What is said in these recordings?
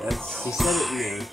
That's, he said it weird.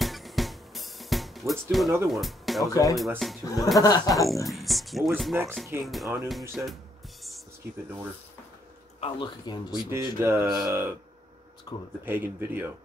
Let's do another one. That was Okay. only less than two minutes. what was next, King Anu? You said. Let's keep it in order. I'll look again. Just We did sure. uh, It's cool. the pagan video,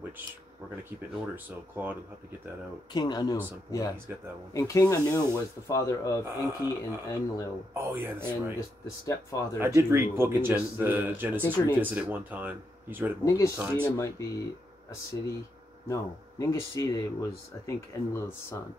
which we're gonna keep it in order. So Claude will have to get that out King Anu. at some point. Yeah. He's got that one. And King Anu was the father of Enki and ah. Enlil. Oh yeah, that's and right. the, the stepfather. I did to read Book of Gen- the Genesis name's- Revisited one time. He's read it multiple times. Ningasena might be a city. No, Ningasena was I think Enlil's son.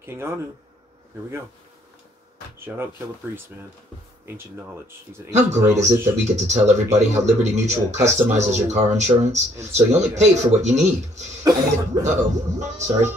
King Anu. Here we go. Shout out kill Killah Priest, man. Ancient knowledge. He's an How ancient great is it that we get to tell everybody how Liberty Mutual Yeah, customizes your car insurance, so you only pay for what you need? Uh oh, sorry.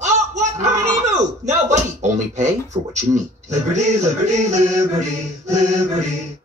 oh, what? Liberty move? No, buddy. Only pay for what you need. Liberty, liberty, liberty, liberty.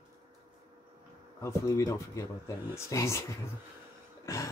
Hopefully we don't forget about that and it stays.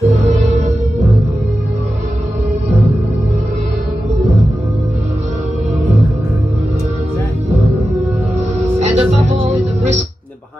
And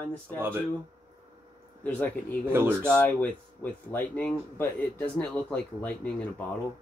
behind the I love it. statue, there's like an eagle in the sky with with lightning, but it doesn't it look like lightning in a bottle?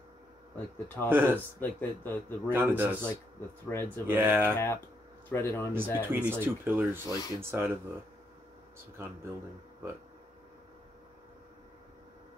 Like the top is like the the the rings does. is like the threads of Yeah. a cap threaded onto He's that. between It's these two pillars, like inside of a some kind of building, but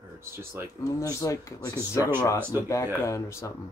or it's just like And then there's like like a ziggurat in the still- yeah. background or something.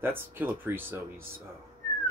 That's Killah Priest, though. He's oh,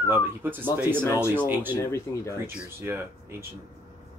I love it. He puts his face in all these ancient everything he does. creatures. Yeah, ancient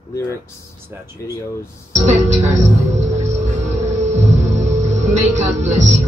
Lyrics, statues, videos. spectre. May God bless you.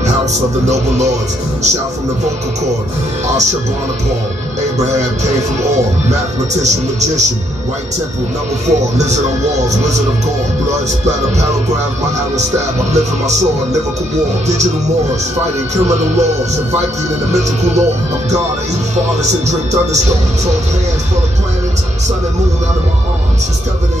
House of the noble lords, shout from the vocal cord. Ashurbanipal, Abraham came from Ur, mathematician, magician, White Temple, number four, lizard on walls, wizard of gore, blood splatter, paragraph, my arrow stab, I'm living my sword, lyrical war, digital Moors, fighting criminal laws, a Viking in the mythical lore. I'm God, I eat fathers and drink thunderstorms, hold hands full of planets, sun and moon out of my arms, discovered in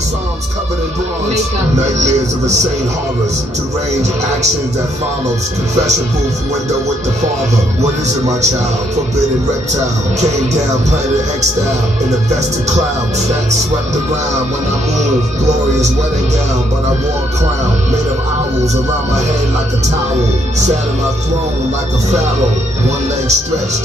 Psalms, covered in bronze. Nightmares of insane horrors, deranged actions that follows. Confession booth window with the father. What is it, my child? Forbidden reptile. Came down, planet X style. In the vested clouds that swept the ground when I moved. Glorious wedding gown, but I wore a crown. Made of owls around my head like a towel. Sat in my throne like a pharaoh. One leg stretched,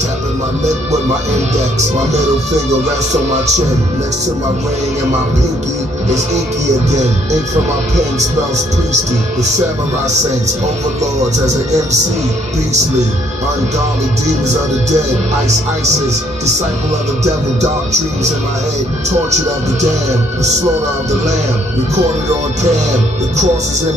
tapping my neck with my index. My middle finger rests on my chin. Next to my ring and my pinky is inky again. Ink from my pen spells priesty. The samurai saints, overlords as an MC. Beastly, ungodly demons of the dead. Ice Isis, disciple of the devil. Dark dreams in my head. Tortured of the damned. The slaughter of the lamb. Recorded on cam. The crosses in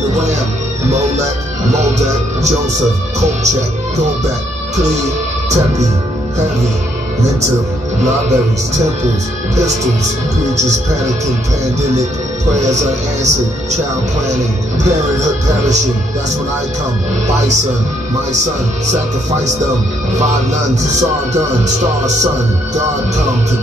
the ram. Molech, Moldak, Joseph, Kolchak, Gobek, Clee, Tepi, Heavy, Mental, Libraries, temples, pistols, preachers panicking, pandemic, prayers unanswered, child planning, parenthood perishing. That's when I come. Bison, my son, sacrifice them. Five nuns, saw gun, star sun. God come to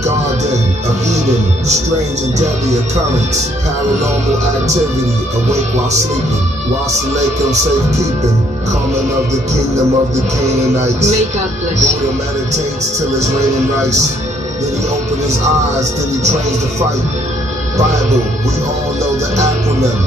garden of Eden. Strange and deadly occurrence. Paranormal activity. Awake while sleeping. Wasalakum safekeeping. Coming of the kingdom of the Canaanites. May God bless you. Buddha meditates till it's raining rice. Then he opens his eyes, then he trains to fight. Bible, we all know the acronym.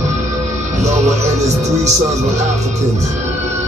Noah and his three sons were Africans.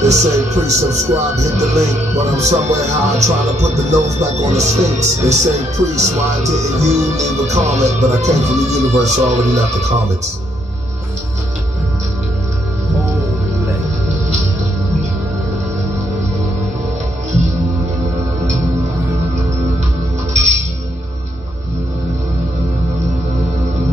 They say pre-subscribe, hit the link, but I'm somewhere high trying to put the nose back on the Sphinx. They say priest, why didn't you leave a comment? But I came from the universe, so I already left the comments.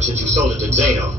Much since you sold it to Zeno.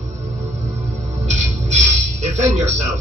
Defend yourself.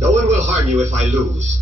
No one will harm you if I lose.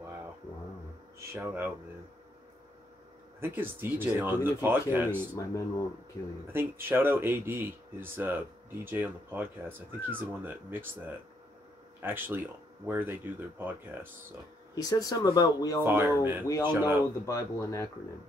Wow. Wow. Shout out, man. I think his DJ like, on the if you kill me, podcast. my men won't kill you. I think shout out AD, his uh, DJ on the podcast. I think he's the one that mixed that. Actually, where they do their podcasts. So He said something about we all Fire, know man. we all Shout know out. the Bible an acronym.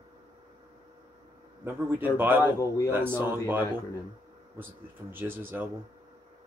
Remember we did or Bible. we all that know song the Bible acronym. was it from GZA's album?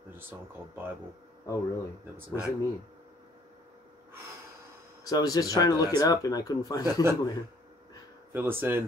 There's a song called Bible. Oh really? That was What does it mean? So I was just You'd trying to to look it me. up and I couldn't find it anywhere. Fill us in.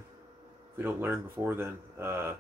If we don't learn before then. Uh,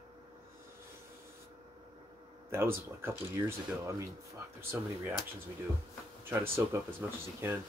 that was a couple of years ago. I mean, fuck, there's so many reactions we do. Try to soak up as much as you can.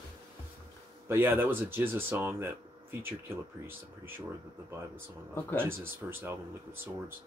But yeah, that was a GZA song that featured Killah Priest. I'm pretty sure that the Bible song was Okay. GZA's first album, Liquid Swords.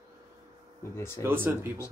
Maybe they say Fill us in, it or people.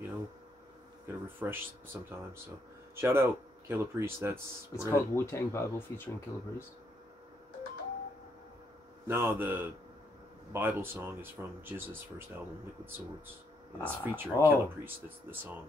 You know, gotta refresh sometimes. So shout out Killah Priest. That's It's called Wu Tang Bible featuring Killah Priest. No, the Bible song is from GZA's first album, Liquid Swords. And it's Ah, featuring oh. Killah Priest. That's the song.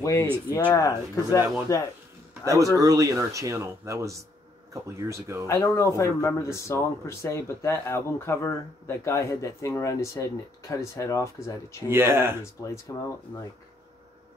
I think he was a Wait, yeah, on it. You because that, that one? that That I was early in our channel. That was couple years ago. I don't know if I remember the years ago, song per se, but that album cover, that guy had that thing around his head and it cut his head off because I had a chain on it Yeah. and his blades come out and like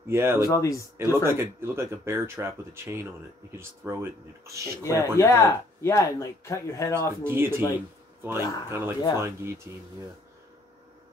Yeah, like all these. it looked like a it looked like a bear trap with a chain on it. You could just throw it and it clamp yeah, on your yeah, head. yeah, and like cut your head off A and you could, guillotine, like, flying, ah, kind of like yeah. a flying guillotine. Yeah,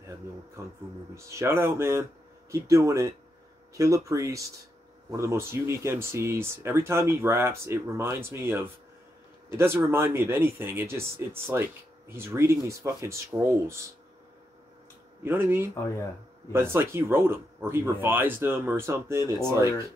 they had the old kung fu movies. Shout out, man! Keep doing it. Killah Priest, one of the most unique MCs. Every time he raps, it reminds me of. It doesn't remind me of anything. It just, it's like he's reading these fucking scrolls. You know what I mean? Oh yeah, But it's like he wrote them, or he Yeah. revised them, or something. It's or like,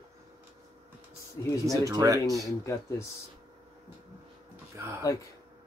he was he's a meditating direct- and got this God, like,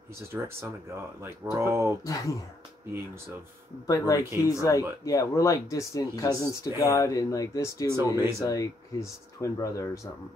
he's a direct son of God. Like we're all yeah. beings of But like he's from, like yeah, we're like distant cousins just- to. God, and like this dude So is like his twin brother or something.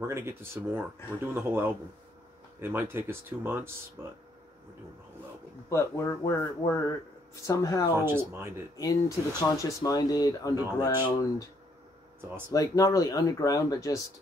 We're gonna get to some more. We're doing the whole album. It might take us two months, but we're doing the whole album. but we're we're we're somehow into the conscious minded underground, It's awesome. like not really underground, but just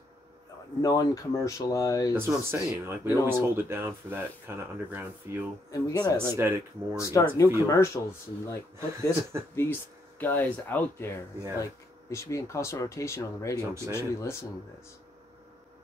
non-commercialized. That's what I'm saying. Like we always know, hold it down for that kind of underground feel. And we gotta like aesthetic more. start new feel. commercials and like put this these guys out there. Yeah. Like they should be in constant rotation on the radio. People I'm should be listening to this.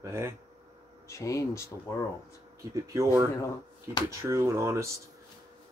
But hey, Change the world. Keep it pure. You know. Keep it true and honest.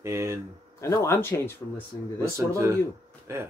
And I know I'm changed from listening to this. Listen what about to- you? yeah,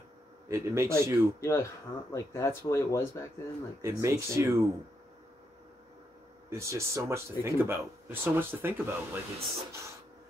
it, it makes Like, you. You're like, huh? Like that's the way it was back then. Like It makes insane. you. It's just so much to It think can- about. There's so much to think about. Like it's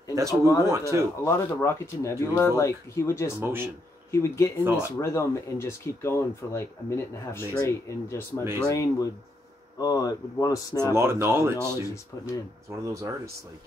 And that's what we want, the- too. A lot of the Rocket to Nebula, like he would just emotion. He would get in this rhythm and just keep going for like a minute and a half Amazing. straight, and just my Amazing. brain would, oh, it would want to snap. A lot of knowledge, dude. he's putting in. It's one of those artists. Like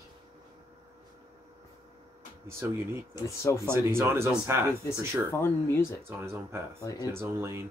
he's so unique. Though. It's so he's, fun. he's hear. on his own This- path This for is sure. fun music. It's on his own path. Like, He's in his own lane.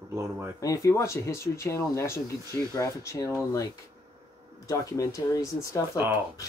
We're blown away. I mean, if you watch the History Channel, National Geographic Channel, and like documentaries and stuff, like oh, God.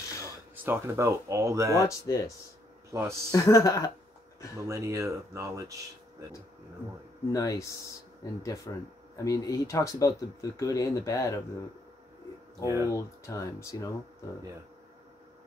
he's talking about all that watch this. plus millennia of knowledge. That you know, like, nice and different. I mean, he talks about the, the good and the bad of the Yeah. old times, you know, the, yeah,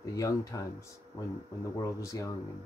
the young times when, when the world was young and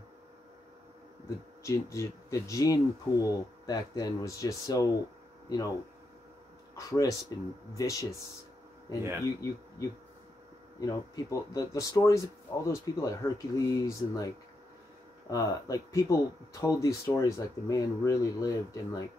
the gene, the gene pool back then was just so, you know, crisp and vicious, and Yeah. you you you you know people the the stories of all those people like Hercules and like uh like people told these stories like the man really lived and like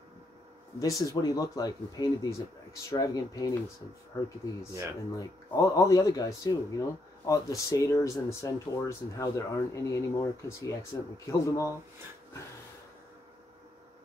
this is what he looked like and painted these extravagant paintings of Hercules Yeah. and like all, all the other guys too you know all the satyrs and the centaurs and how there aren't any anymore because he accidentally killed them all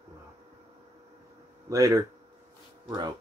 wow. Later, we're out.